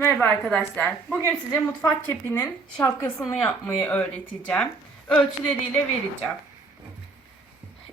Merhaba arkadaşlar. Bugün size mutfak kepinin şapkasını yapmayı öğreteceğim. Ölçüleriyle vereceğim.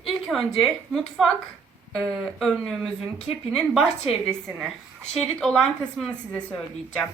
İlk önce mutfak e, önlüğümüzün kepinin baş çevresini, şerit olan kısmını size söyleyeceğim.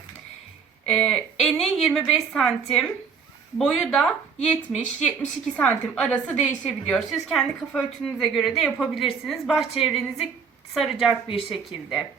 E, eni 25 santim, boyu da 70-72 santim arası değişebiliyor. Siz kendi kafa ölçünüze göre de yapabilirsiniz. Baş çevrenizi saracak bir şekilde.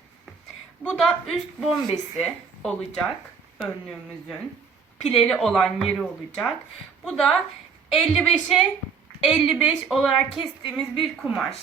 Bu da üst bombesi olacak önlüğümüzün. Pileli olan yeri olacak. Bu da 55'e 55 olarak kestiğimiz bir kumaş.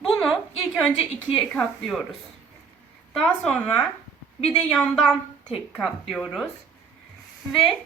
Bunu ilk önce ikiye katlıyoruz. Daha sonra bir de yandan tek katlıyoruz. Ve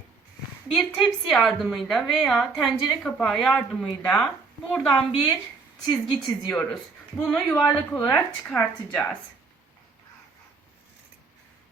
bir tepsi yardımıyla veya tencere kapağı yardımıyla buradan bir çizgi çiziyoruz. Bunu yuvarlak olarak çıkartacağız.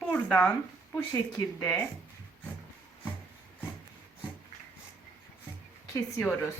Buradan bu şekilde kesiyoruz.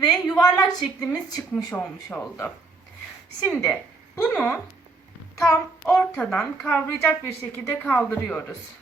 Ve yuvarlak şeklimiz çıkmış olmuş oldu. Şimdi bunu tam ortadan kavrayacak bir şekilde kaldırıyoruz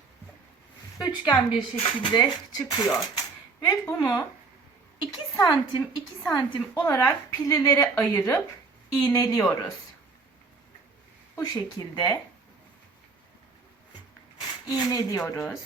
üçgen bir şekilde çıkıyor. Ve bunu 2 santim 2 santim olarak pilelere ayırıp iğneliyoruz. Bu şekilde iğneliyoruz.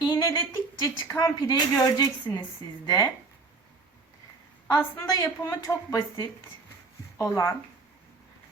İğneledikçe çıkan pileyi göreceksiniz siz de. Aslında yapımı çok basit olan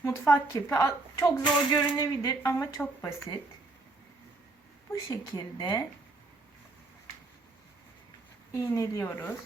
mutfak kipi çok zor görünebilir ama çok basit. Bu şekilde iğneliyoruz.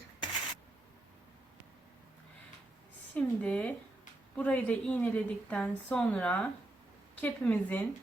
Şimdi burayı da iğneledikten sonra kepimizin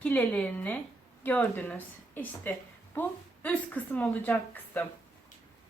pilelerini gördünüz. İşte bu üst kısım olacak kısım.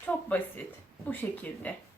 Çok basit. Bu şekilde.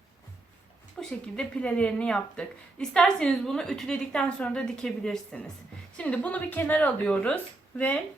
Bu şekilde pilelerini yaptık. İsterseniz bunu ütüledikten sonra da dikebilirsiniz. Şimdi bunu bir kenara alıyoruz ve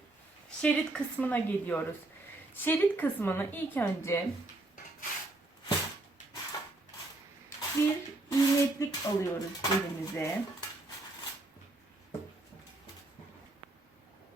şerit kısmına geliyoruz. Şerit kısmını ilk önce bir iğne iplik alıyoruz elimize.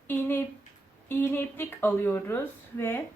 İğne, iğne iplik alıyoruz ve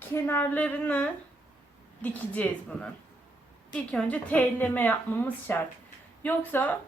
kenarlarını dikeceğiz bunu. İlk önce telleme yapmamız şart. Yoksa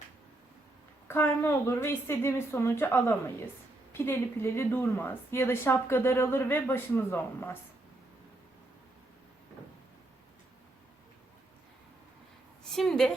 kayma olur ve istediğimiz sonucu alamayız. Pileli pileli durmaz. Ya da şapka daralır ve başımız olmaz. Şimdi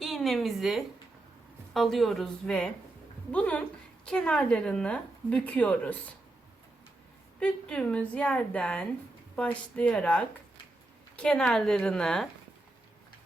iğnemizi alıyoruz ve bunun kenarlarını büküyoruz. Büktüğümüz yerden başlayarak kenarlarını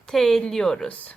telliyoruz.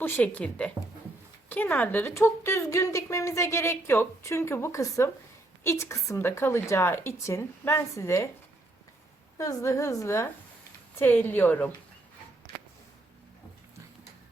Bu şekilde. Kenarları çok düzgün dikmemize gerek yok. Çünkü bu kısım iç kısımda kalacağı için ben size hızlı hızlı telliyorum.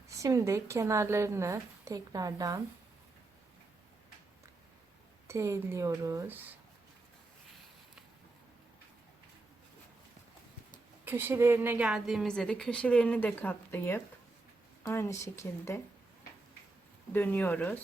Şimdi kenarlarını tekrardan telliyoruz. Köşelerine geldiğimizde de köşelerini de katlayıp aynı şekilde dönüyoruz.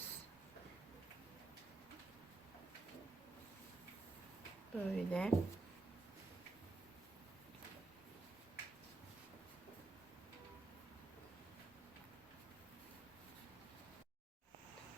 Böyle.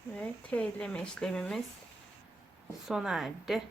Ve telleme işlemimiz sona erdi.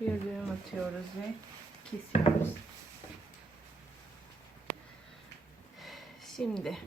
Bir düğüm atıyoruz ve kesiyoruz. Şimdi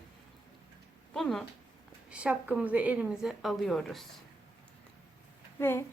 bunu şapkamızı elimize alıyoruz. Ve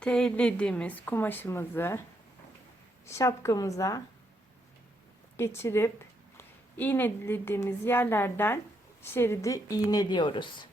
tellediğimiz kumaşımızı şapkamıza geçirip iğnelediğimiz yerlerden şeridi iğneliyoruz.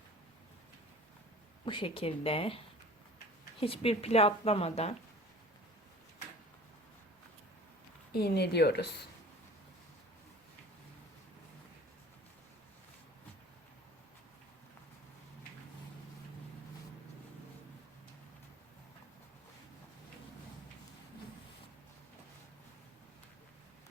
Bu şekilde hiçbir pile atlamadan iğneliyoruz.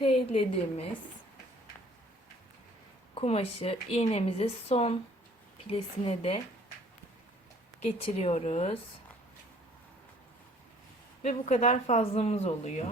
Teylediğimiz kumaşı iğnemizi son pilesine de geçiriyoruz. Ve bu kadar fazlamız oluyor.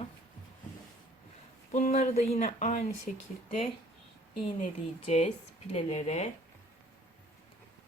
Bunları da yine aynı şekilde iğneleyeceğiz pilelere.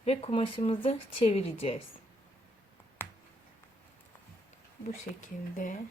Ve kumaşımızı çevireceğiz. Bu şekilde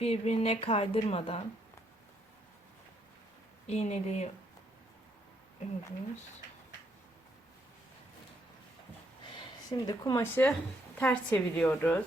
birbirine kaydırmadan iğneliyoruz. Şimdi kumaşı ters çeviriyoruz.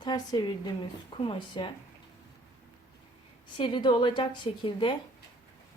Ters çevirdiğimiz kumaşı şeridi olacak şekilde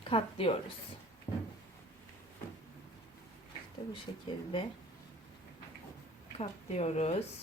katlıyoruz. Bu şekilde katlıyoruz.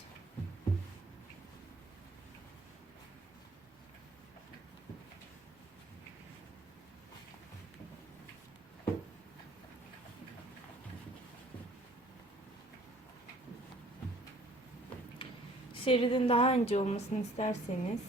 Şeridin daha ince olmasını isterseniz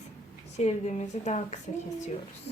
şeridimizi daha kısa kesiyoruz.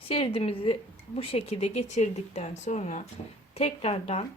Şeridimizi bu şekilde geçirdikten sonra tekrardan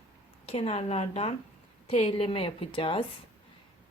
kenarlardan teyelleme yapacağız.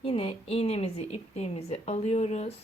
Yine iğnemizi, ipliğimizi alıyoruz.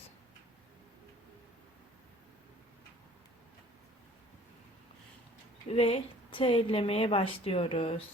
Ve teyellemeye başlıyoruz.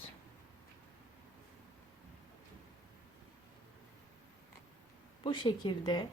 Bu şekilde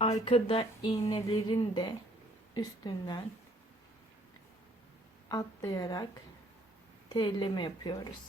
arkada iğnelerin de üstünden atlayarak telleme yapıyoruz.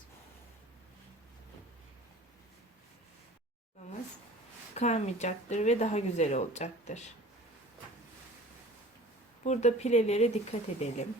Kaymayacaktır ve daha güzel olacaktır. Burada pilelere dikkat edelim.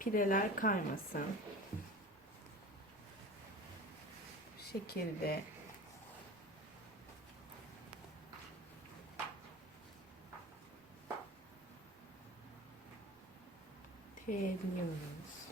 Pileler kaymasın. Bu şekilde Teyliyoruz.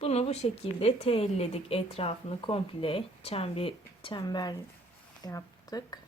Bunu bu şekilde teyledik etrafını komple çember, çember yaptık.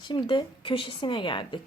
Şimdi köşesine geldik.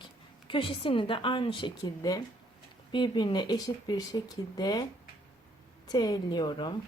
Köşesini de aynı şekilde birbirine eşit bir şekilde teyliyorum.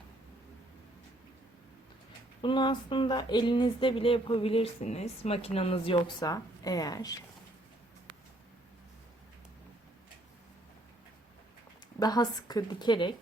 Bunu aslında elinizde bile yapabilirsiniz. Makinanız yoksa eğer. Daha sıkı dikerek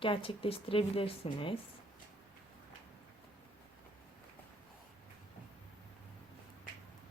gerçekleştirebilirsiniz.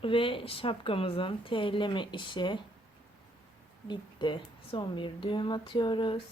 Ve şapkamızın telleme işi bitti. Son bir düğüm atıyoruz.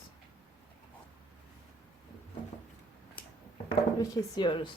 Ve kesiyoruz.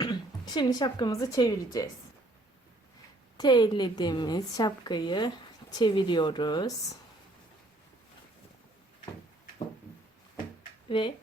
Şimdi şapkamızı çevireceğiz. Tellediğimiz şapkayı çeviriyoruz. Ve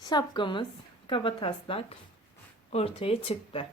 şapkamız kaba taslak ortaya çıktı.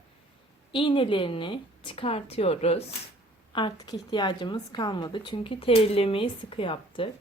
İğnelerini çıkartıyoruz. Artık ihtiyacımız kalmadı. Çünkü terlemeyi sıkı yaptık.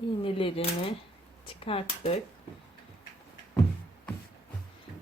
İğnelerini çıkarttık.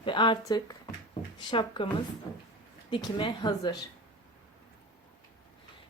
Ve artık şapkamız dikime hazır.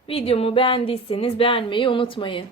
Videomu beğendiyseniz beğenmeyi unutmayın.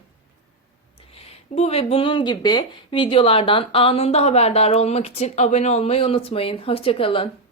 Bu ve bunun gibi videolardan anında haberdar olmak için abone olmayı unutmayın. Hoşçakalın.